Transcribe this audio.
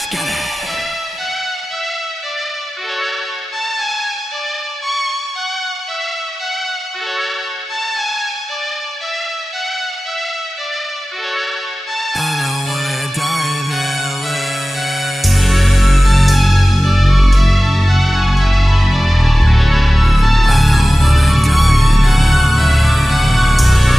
Scanner.